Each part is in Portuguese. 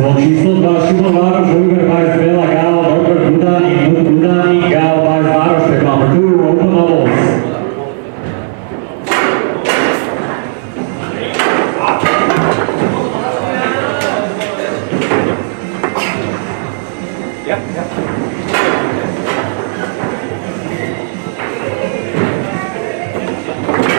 Pro číslo 2 Šimon Vároš, Oliver Weiss, Bela Gal,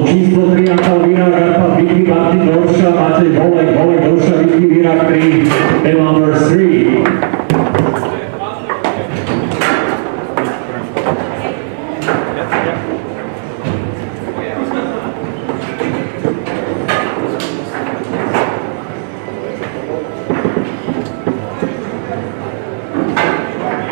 Číslo 3 Antal Vírák, Arpa Vicky, Martin Dorša, Matej Volek, Volek Dorša, Vicky Vírák 3, and number 3.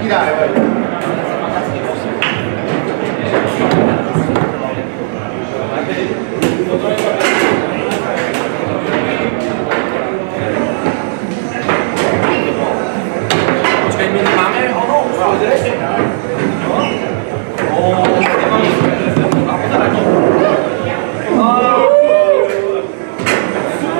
Király vagy.